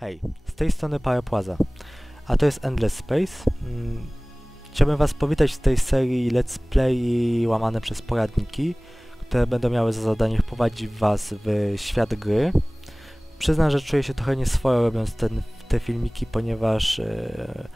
Hej, z tej strony Parapłaza, a to jest Endless Space. Mm, Chciałbym Was powitać w tej serii Let's Play łamane przez poradniki, które będą miały za zadanie wprowadzić Was w świat gry. Przyznam, że czuję się trochę nieswojo robiąc ten, te filmiki, ponieważ e,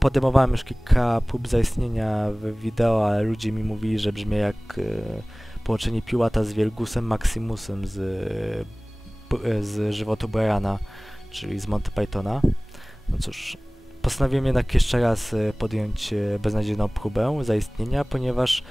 podejmowałem już kilka prób zaistnienia w wideo, ale ludzie mi mówili, że brzmi jak e, połączenie Piłata z Wielgusem Maximusem z, e, z żywotu Briana czyli z Monty Pythona. No cóż, postanowiłem jednak jeszcze raz e, podjąć e, beznadziejną próbę zaistnienia, ponieważ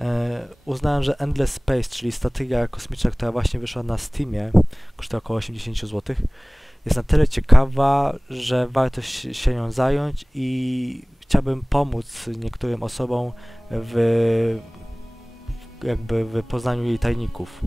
e, uznałem, że Endless Space, czyli strategia kosmiczna, która właśnie wyszła na Steamie, kosztuje około 80 zł, jest na tyle ciekawa, że warto się, nią zająć i chciałbym pomóc niektórym osobom w jakby w poznaniu jej tajników.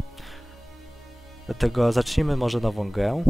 Dlatego zacznijmy może nową grę.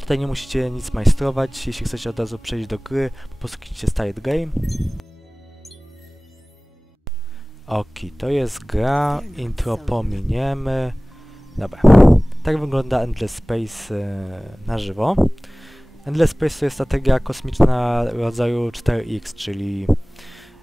Tutaj nie musicie nic majstrować, jeśli chcecie od razu przejść do gry, po prostu Start Game. Ok, to jest gra, intro pominiemy. Dobra, tak wygląda Endless Space e, na żywo. Endless Space to jest strategia kosmiczna rodzaju 4X, czyli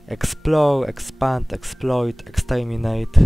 Explore, Expand, Exploit, Exterminate,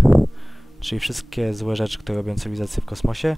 czyli wszystkie złe rzeczy, które robią cywilizację w kosmosie.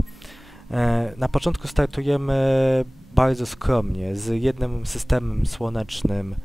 E, Na początku startujemy bardzo skromnie, z jednym systemem słonecznym,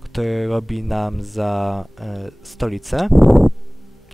który robi nam za e, stolicę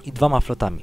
i dwoma flotami.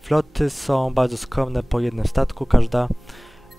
Floty są bardzo skromne po jednym statku, każda.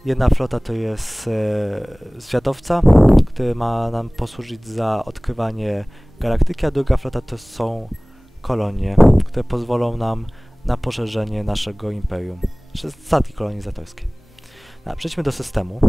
Jedna flota to jest e, zwiadowca, który ma nam posłużyć za odkrywanie galaktyki, a druga flota to są kolonie, które pozwolą nam na poszerzenie naszego imperium. Statki kolonizatorskie. A, przejdźmy do systemu.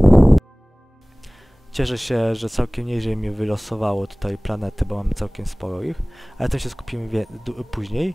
Cieszę się, że całkiem nieźle mi wylosowało tutaj planety, bo mamy całkiem sporo ich, ale tym się skupimy później.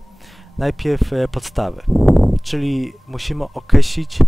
Najpierw e, podstawy, czyli musimy określić,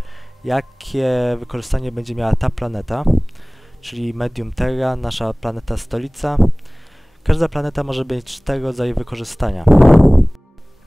jakie wykorzystanie będzie miała ta planeta, czyli Medium Terra, nasza planeta stolica. Każda planeta może mieć cztery rodzaje wykorzystania.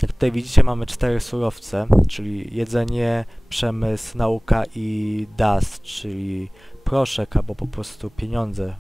Jak tutaj widzicie mamy cztery surowce, czyli jedzenie, przemysł, nauka i dust, czyli proszek albo po prostu pieniądze,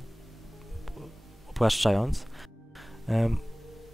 upraszczając.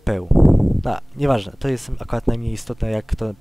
Pył. No, nieważne, to jest akurat najmniej istotne, jak to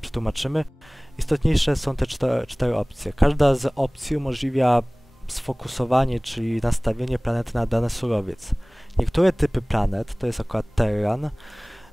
przetłumaczymy. Istotniejsze są te cztery, cztery opcje. Każda z opcji umożliwia sfokusowanie, czyli nastawienie planety na dany surowiec. Niektóre typy planet, to jest akurat Terran,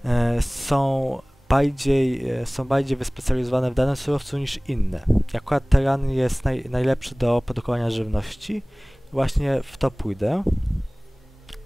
e, są bardziej, e, są bardziej wyspecjalizowane w danym surowcu niż inne. Akurat Terran jest naj, najlepszy do produkowania żywności. Właśnie w to pójdę.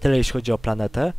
Tyle jeśli chodzi o planetę.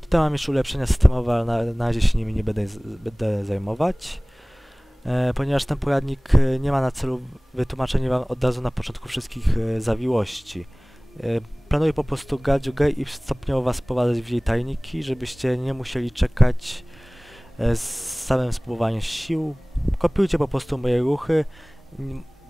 Tutaj mam jeszcze ulepszenia systemowe, ale na, na razie się nimi nie będę, będę zajmować. E, ponieważ ten poradnik e, nie ma na celu wytłumaczenia wam od razu na początku wszystkich e, zawiłości. E, planuję po prostu grać i stopniowo was prowadzać w jej tajniki, żebyście nie musieli czekać z samym spróbowaniem sił. Kopiujcie po prostu moje ruchy.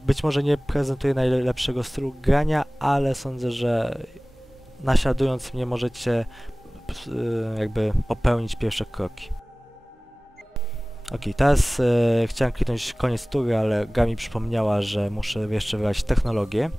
Być może nie prezentuję najlepszego stylu grania, ale sądzę, że naśladując mnie możecie e, jakby popełnić pierwsze kroki. Ok, teraz e, chciałem kliknąć koniec tury, ale gra mi przypomniała, że muszę jeszcze wybrać technologię.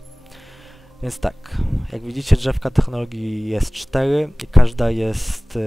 Więc tak, jak widzicie drzewka technologii jest 4 i każda jest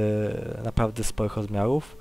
e, naprawdę sporych rozmiarów.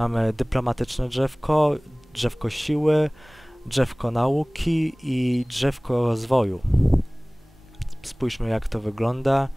Mamy dyplomatyczne drzewko, drzewko siły, drzewko nauki i drzewko rozwoju. Spójrzmy jak to wygląda.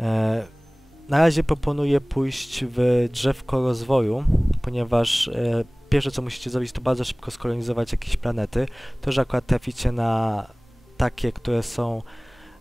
E, na razie proponuję pójść w drzewko rozwoju, ponieważ e, pierwsze co musicie zrobić to bardzo szybko skolonizować jakieś planety. To, że akurat traficie na takie, które są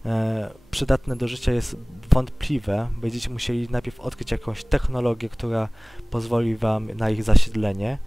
e, przydatne do życia jest wątpliwe. Będziecie musieli najpierw odkryć jakąś technologię, która pozwoli wam na ich zasiedlenie.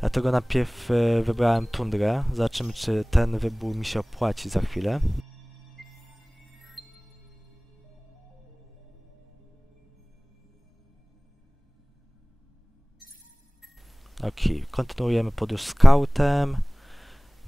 Dlatego najpierw e, wybrałem tundrę. Zobaczymy, czy ten wybór mi się opłaci za chwilę. Ok, kontynuujemy podróż skautem.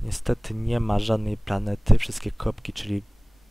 Niestety nie ma żadnej planety. Wszystkie kropki, czyli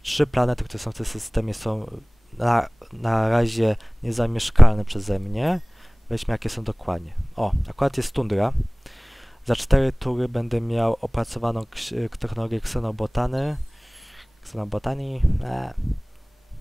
trzy planety, które są w tym systemie są na, na razie niezamieszkalne przeze mnie. Weźmy jakie są dokładnie. O, akurat jest tundra. Za cztery tury będę miał opracowaną ks- technologię ksenobotany, Xenobotanii, e,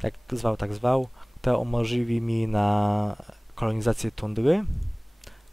jak zwał, tak zwał, to umożliwi mi na kolonizację tundry,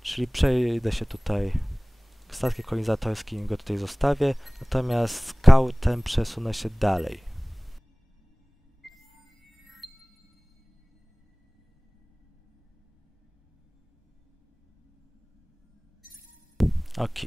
czyli przejdę się tutaj statki kolonizatorskie go tutaj zostawię, natomiast skautem przesunę się dalej. Ok.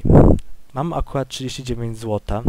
Mam akurat 39 złota,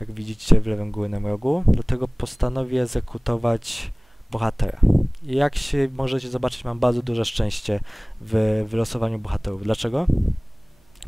jak widzicie w lewym górnym rogu. Do tego postanowię zrekrutować bohatera. Jak się możecie zobaczyć, mam bardzo duże szczęście w wylosowaniu bohaterów. Dlaczego?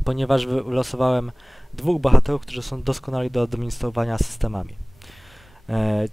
Ponieważ wylosowałem dwóch bohaterów, którzy są doskonali do administrowania systemami. E,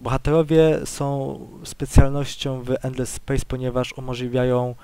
bohaterowie są specjalnością w Endless Space, ponieważ umożliwiają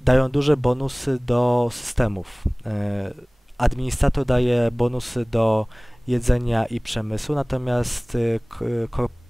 dają duże bonusy do systemów. E, administrator daje bonusy do jedzenia i przemysłu, natomiast e,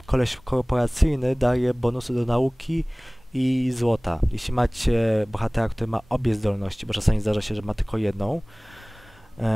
koleś korporacyjny daje bonusy do nauki i złota. Jeśli macie bohatera, który ma obie zdolności, bo czasami zdarza się, że ma tylko jedną,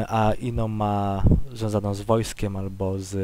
a inną ma związaną z wojskiem albo z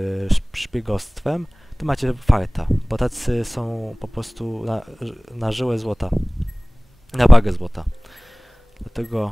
szpiegostwem, to macie farta, bo tacy są po prostu na, na żyłę złota na wagę złota. Dlatego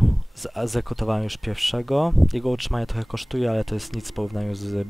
zekotowałem już pierwszego. Jego utrzymanie trochę kosztuje, ale to jest nic w porównaniu z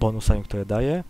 bonusami, które daje.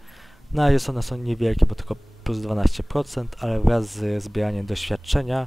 Na razie one są niewielkie, bo tylko plus 12%, ale wraz z zbieraniem doświadczenia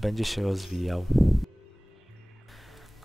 będzie się rozwijał.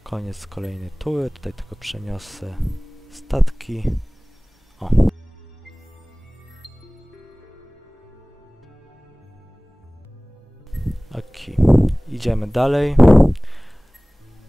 Koniec kolejnej tury. Tutaj tylko przeniosę statki. O, Ok, idziemy dalej.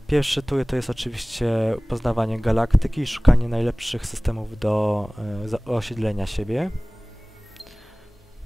Pierwszy tur to jest oczywiście poznawanie galaktyki i szukanie najlepszych systemów do y, osiedlenia siebie.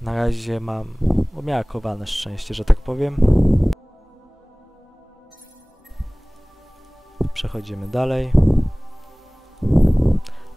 Na razie mam umiarkowane szczęście, że tak powiem. Przechodzimy dalej.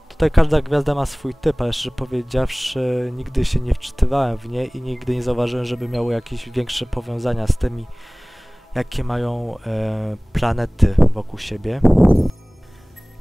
Tutaj każda gwiazda ma swój typ, ale szczerze powiedziawszy nigdy się nie wczytywałem w nie i nigdy nie zauważyłem, żeby miały jakieś większe powiązania z tymi, jakie mają e, planety wokół siebie.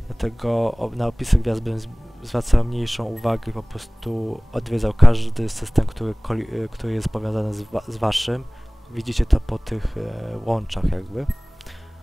Dlatego na opisy gwiazd bym zwracał mniejszą uwagę i po prostu odwiedzał każdy system, który, e, który jest powiązany z, wa z waszym. Widzicie to po tych e, łączach jakby.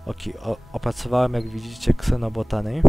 Ok, o, opracowałem jak widzicie ksenobotany.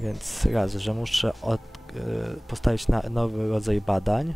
Więc raz, że muszę od, y, postawić na nowy rodzaj badań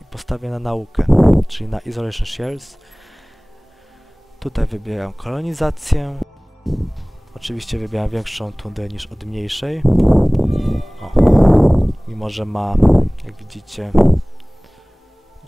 i postawię na naukę, czyli na Isolation Shells. Tutaj wybieram kolonizację. Oczywiście wybieram większą tundrę niż od mniejszej. O. Mimo, że ma, jak widzicie,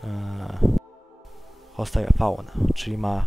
e, hostile fauna, czyli ma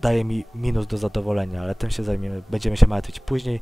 daje mi minus do zadowolenia, ale tym się zajmiemy, będziemy się martwić później.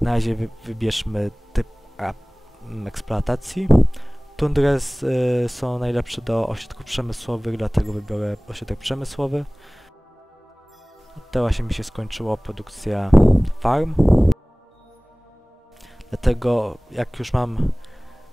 Na razie wy, wybierzmy typ a, eksploatacji. Tundres y, są najlepsze do ośrodków przemysłowych, dlatego wybiorę ośrodek przemysłowy. Teraz mi się skończyła produkcja farm. Dlatego jak już mam...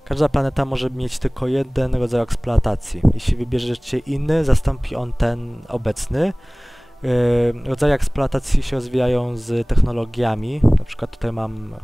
Każda planeta może mieć tylko jeden rodzaj eksploatacji. Jeśli wybierzecie inny, zastąpi on ten obecny. Yy, rodzaje eksploatacji się rozwijają z technologiami. Na przykład tutaj mam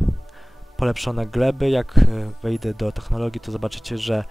polepszone gleby. Jak yy, wejdę do technologii, to zobaczycie, że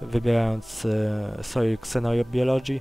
wybierając yy, Soil Xenobiology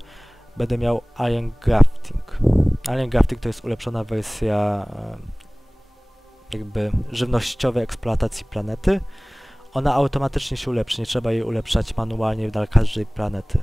będę miał Alien Grafting. Alien Grafting to jest ulepszona wersja jakby żywnościowej eksploatacji planety. Ona automatycznie się ulepszy, nie trzeba jej ulepszać manualnie dla każdej planety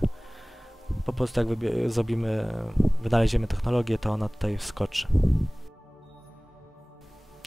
po prostu jak zrobimy, wynaleziemy technologię, to ona tutaj wskoczy.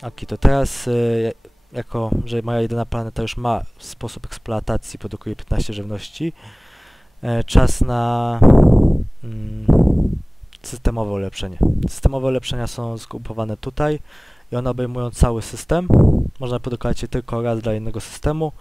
Ok, to teraz y, jako, że moja jedyna planeta już ma sposób eksploatacji, produkuje 15 żywności, czas na mm, systemowe ulepszenie. Systemowe ulepszenia są skupowane tutaj i one obejmują cały system. Można produkować je tylko raz dla jednego systemu,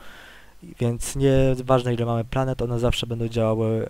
więc nieważne ile mamy planet, one zawsze będą działały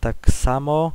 tak samo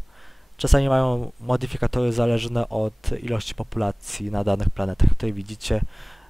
czasami mają modyfikatory zależne od ilości populacji na danych planetach. Tutaj widzicie,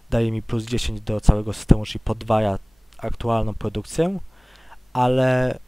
daje mi plus 10 do całego systemu, czyli podwaja aktualną produkcję, ale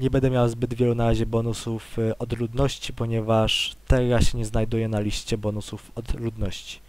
nie będę miał zbyt wielu na razie bonusów y, od ludności, ponieważ teraz się nie znajduje na liście bonusów od ludności.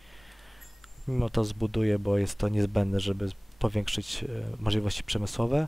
Mimo to zbuduję, bo jest to niezbędne, żeby powiększyć y, możliwości przemysłowe.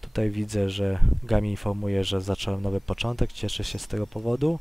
Tutaj widzę, że Gami informuje, że zacząłem nowy początek, cieszę się z tego powodu.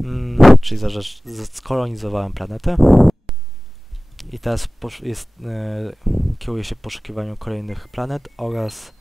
Mm, czyli skolonizowałem planetę. I teraz jest, e, kieruję się poszukiwaniu kolejnych planet oraz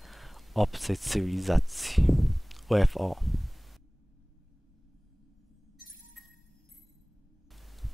obcej cywilizacji UFO.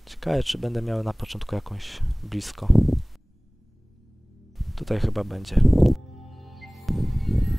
Ciekawe, czy będę miał na początku jakąś blisko. Tutaj chyba będzie.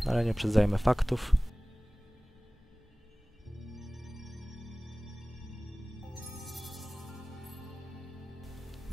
Ale nie przedzajmy faktów.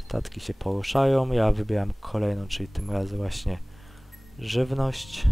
Statki się poruszają, ja wybieram kolejną, czyli tym razem właśnie żywność.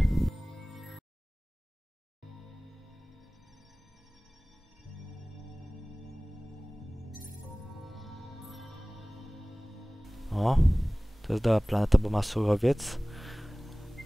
To jest dobra planeta, bo ma surowiec,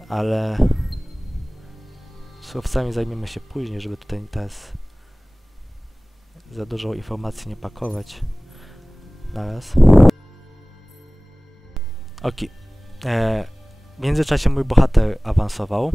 ale surowcami zajmiemy się później, żeby tutaj teraz za dużo informacji nie pakować naraz. Ok. E, w międzyczasie mój bohater awansował.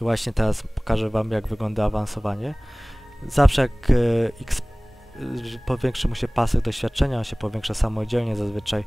I właśnie teraz pokażę wam jak wygląda awansowanie. Zawsze jak e, X powiększy mu się pasek doświadczenia, on się powiększa samodzielnie, zazwyczaj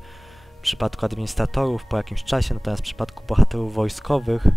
przypadku administratorów po jakimś czasie, natomiast w przypadku bohaterów wojskowych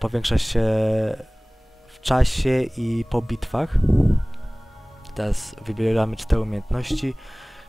powiększa się w czasie i po bitwach. Teraz wybieramy cztery umiejętności.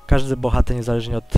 Każdy bohater, niezależnie od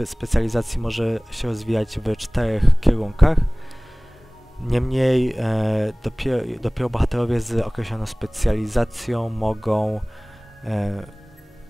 e, specjalizacji, może się rozwijać w czterech kierunkach. Niemniej e, dopiero, dopiero bohaterowie z określoną specjalizacją mogą e,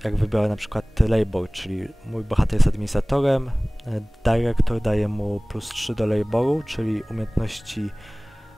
jak wybiorę na przykład labor, czyli mój bohater jest administratorem, e, dyrektor daje mu plus 3 do laboru, czyli umiejętności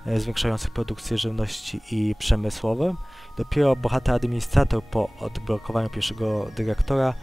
e, zwiększających produkcję żywności i przemysłowe. Dopiero bohater administrator po odblokowaniu pierwszego dyrektora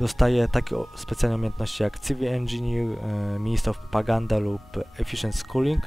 dostaje takie specjalne umiejętności jak Civil Engineer, e, Minister of Propaganda lub Efficient Schooling.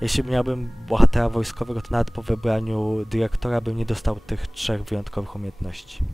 Jeśli miałbym bohatera wojskowego, to nawet po wybraniu dyrektora bym nie dostał tych trzech wyjątkowych umiejętności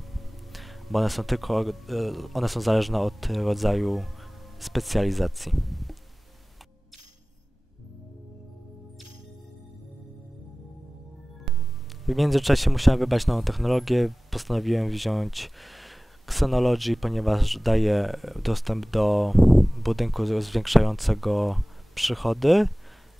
bo one są tylko, e, one są zależne od rodzaju specjalizacji. W międzyczasie musiałem wybrać nową technologię, postanowiłem wziąć Xenology, ponieważ daje dostęp do budynku zwiększającego przychody,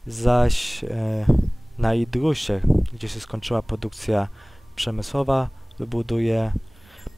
zaś e, na Idrusie, gdzie się skończyła produkcja przemysłowa, wybuduję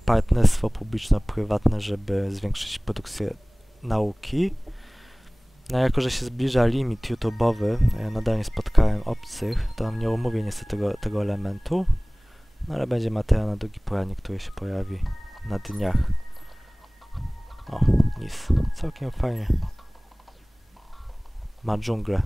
partnerstwo publiczno-prywatne, żeby zwiększyć produkcję nauki. No jako, że się zbliża limit YouTube'owy, ja nadal nie spotkałem obcych, to nie omówię niestety tego, tego elementu, no ale będzie materiał na drugi poradnik, który się pojawi na dniach. O, nic. Całkiem fajnie. Ma dżunglę.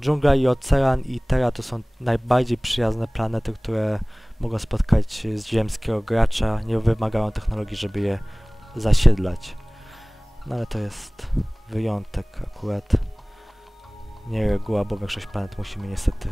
Dżungla i ocean i Terra to są najbardziej przyjazne planety, które mogą spotkać z ziemskiego gracza, nie wymagają technologii, żeby je zasiedlać. No ale to jest wyjątek akurat. Nie reguła, bo większość planet musimy niestety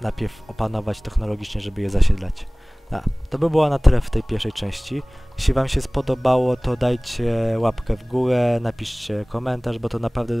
najpierw opanować technologicznie, żeby je zasiedlać. No, to by było na tyle w tej pierwszej części. Jeśli wam się spodobało, to dajcie łapkę w górę, napiszcie komentarz, bo to naprawdę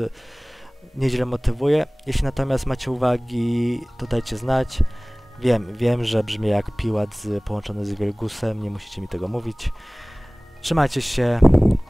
nieźle motywuje. Jeśli natomiast macie uwagi, to dajcie znać. Wiem, wiem, że brzmi jak piłat z, połączony z wielgusem, nie musicie mi tego mówić. Trzymajcie się,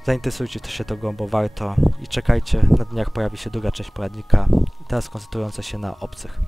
zainteresujcie się tego, bo warto i czekajcie, na dniach pojawi się druga część poradnika, teraz koncentrująca się na obcych.